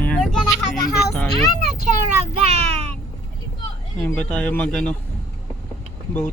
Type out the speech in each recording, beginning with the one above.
Ayan. We're gonna have a Ayan ba house tayo? and a caravan. Ayan ba tayo mag ano? Boat.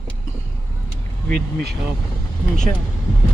With Michelle. Michelle.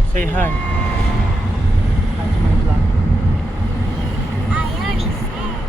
Say hi. That's my vlog. I already said.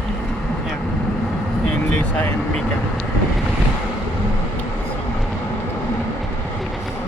Yeah. And Lisa and Mika.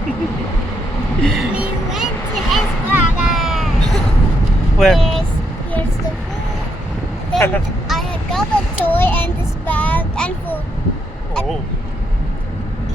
We went to Esplaga. Where? Then I had got a toy and this bag and food. Oh.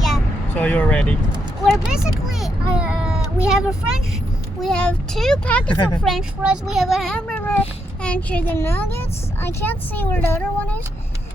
Yeah. So you're ready? We're basically, uh, we have a French, we have two packets of French fries, we have a hamburger and chicken nuggets. I can't see where the other one is.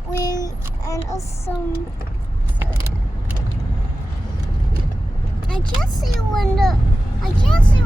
We, and also some, I can't see when the, I can't see,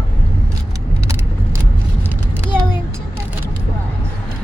yeah, we have two packets of fries.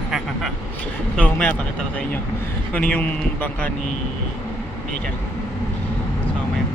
so mamaya pakita ko sa inyo ano yung bangka ni Mika. So mamaya.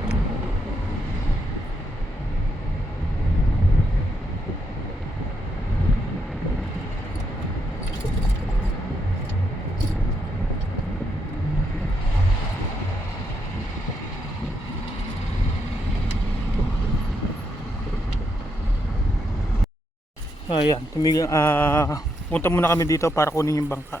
Ayan, tumigil, ah, punta muna kami dito para kunin yung bangka.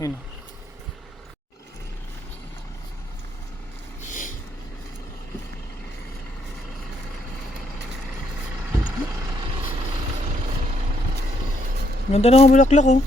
Ayun. oh. Ganda ng mga bulaklak oh.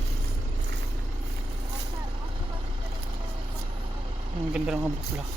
Ang ganda ng bulaklak.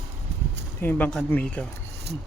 Ito yung bangka ni Mika. Hmm.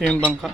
Ito yung bangka.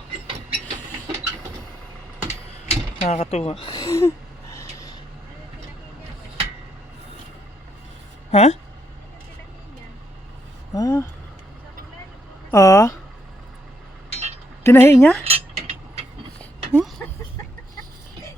Nakakatuwa. ha? Ah. Ah. Tinahi niya?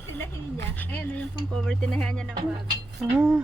Tinahin niya. Ayan, yung phone cover, tinahian niya ng bag. Ah.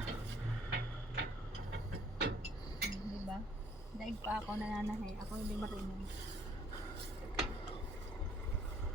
Diba? Daig pa ako nananahi. Ako hindi marunong.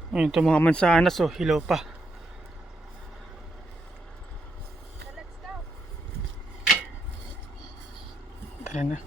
Ayun, ito mga mansanas oh, hilaw pa. Tara na.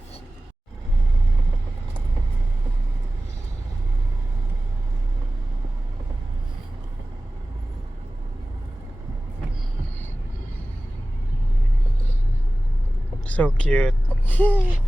So cute.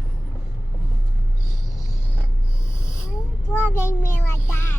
Why are you me like that?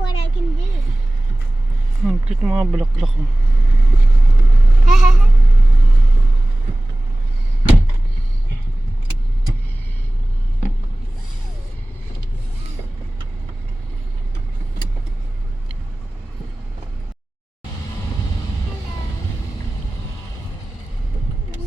What I can do. Ang cute mga bulaklak oh.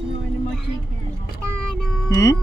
No animal chicken. Hmm?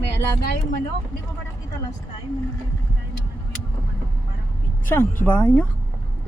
May alaga yung manok. Di ba ba nakita last time? May naglipit tayo ng ano yung mga manok. Parang pig. Saan? Sa bahay niyo?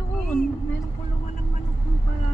Doon. Meron kulungan ng manok mo pala.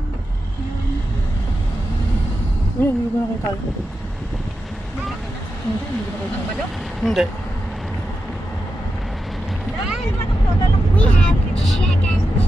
Yun. Ayun, hindi ko nakita. Hindi, hindi ko nakita. Ang manok? Hindi. We have chicken. Ng?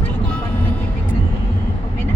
Ng?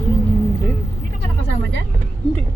Hindi. Hindi ka ba nakasama dyan? Hindi.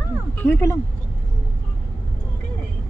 Ah, Ngayon pa lang. okay.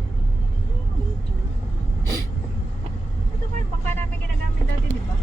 Ito ba yung bangka namin ginagamit dati, di ba? Yan? Ito. Hmm. Tagal na. Ah. Nasa ospital nga ngayon, eh. hindi ko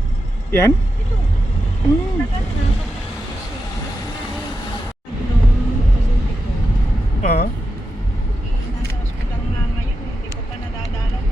pa nadadalaw.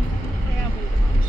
Kaya bukas.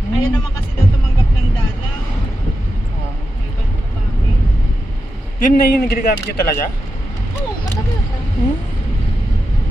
Hmm. Ayaw naman kasi daw tumanggap ng. Ah. Ko bakit. Yun na yun ang ginagamit niyo talaga? Oo, matagal na. Hmm?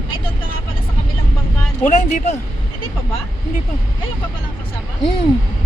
Ay, doon ka nga pala sa kabilang bangka. no? Wala, hindi pa. Hindi pa ba? Hindi pa. Ngayon pa palang kasama? Hmm.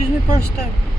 Biz mi step.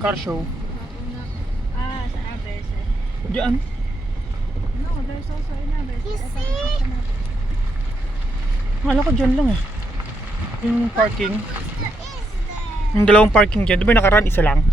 Car show. Ah, sa Aves. Diyan. No, there's also in Aves. You see? Akala ko dyan lang eh. Yung parking. Yung dalawang parking dyan. Di ba nakaraan isa lang?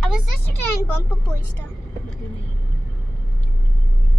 I was yesterday in Bumpapuista.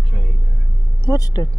Trailer. What's that?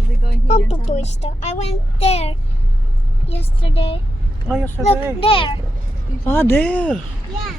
Some- Bumpapuista. I went there yesterday. Ayos Look there. Ah, there. Yeah.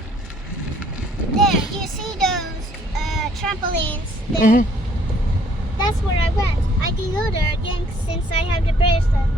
There. You see those uh, trampolines? There. Mhm. That's where I went. I can go there again since I have the bracelet.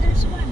There's one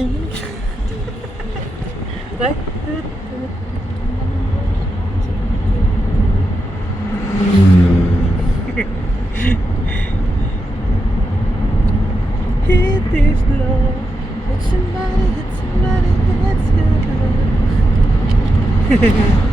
değilmiş. Hit this love. Hit somebody, hit somebody, hit somebody.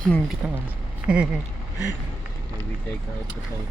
Hmm, kita nga. Maybe take out the boat.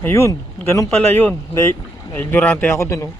Ayun, ganun pala yun. Dahil, ignorante ako dun, oh.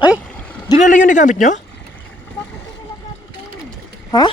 Ay! Dinala yun ni gamit nyo? Bakit ko nila gamit ayun? Ha?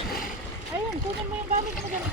Ayun, kunin mo yung gamit mo dyan.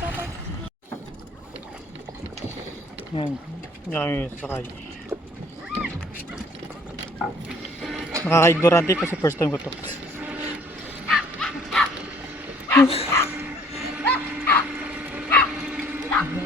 Yan. Yan kami sakay. Nakaka-ignorante kasi first time ko to.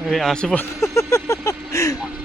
May aso pa.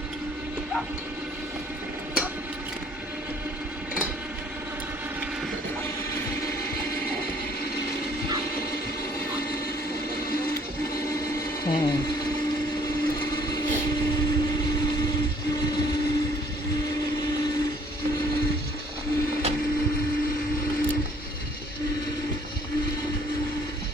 Mm.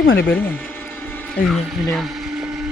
Kasi manibel yan. Ayun yun na yan.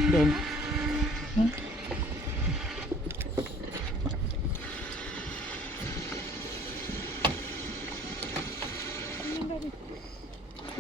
Doon. Hmm?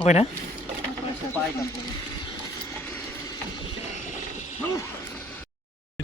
Okay na?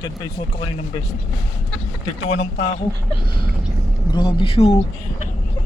Pa yung suot ko kanina ng best. Tiktuwanan pa ako. Grabe siya.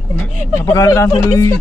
Napagalataan tuloy.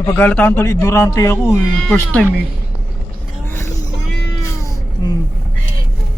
Napagalataan tuloy. Ignorante ako eh. First time eh. Mm.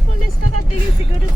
Pulis ka.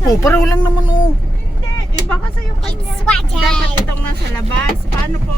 Oh, pareho lang naman oh. Hindi. Iba kasi yung kanya. Dapat itong nasa labas. Paano po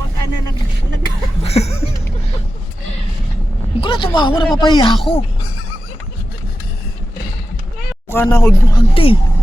pag ano nag... nag... Huwag ko na tumawa. Napapahiya ako. Mukha na ako ignorante eh.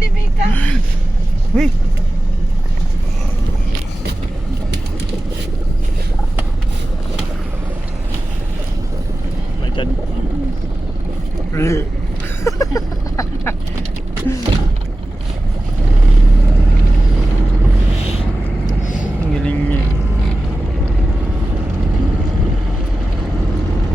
Vini, vem cá.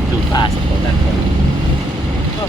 way too fast for that one. Oh.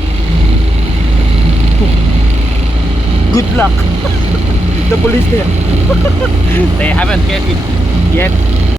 Good luck. the police there. they haven't get it yet.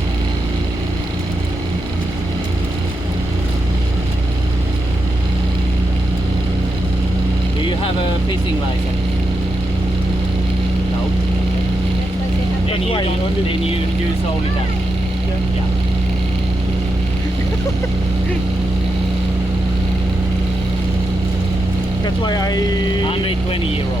that's why I... 120 euro.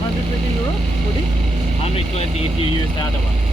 120 euro? Would it? 120 if you use the other one.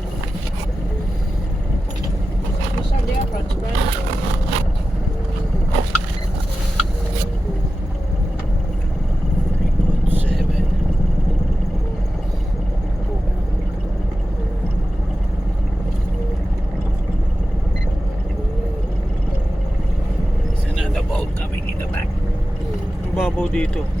Ah,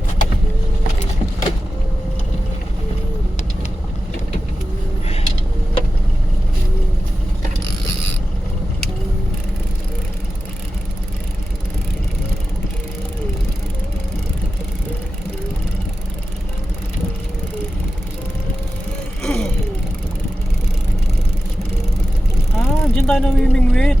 dyan tayo namimingwit.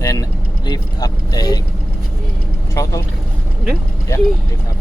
Then lift up the throttle. Hindi? Yeah, lift up.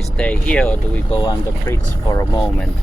We stay here or do we go on the bridge for a moment?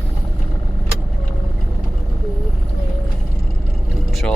To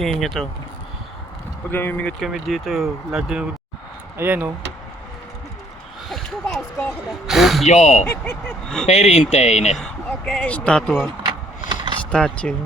Tingnan nyo to. Pag namimingot kami dito, lagi na... Ayan oh. Joo, perinteinen. Okay. Statue. Statue.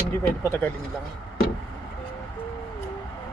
Hindi pwede patagalin lang.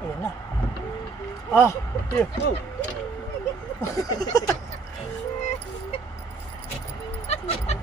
Ayun na. Ah! Yeah. Oh.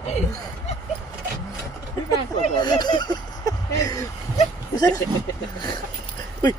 Na. Uy!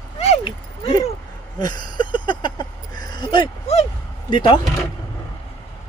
Uy! Dito?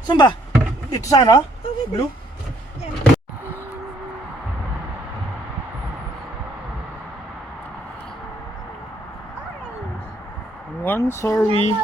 Saan ba? Dito sa ano? Blue? One sorry.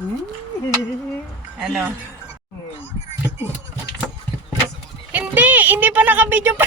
Ano? Hindi, hindi pa naka-video pa.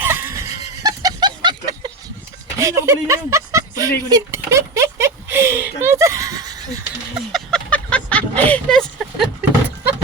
Hindi nakapalay na yun. Palay ko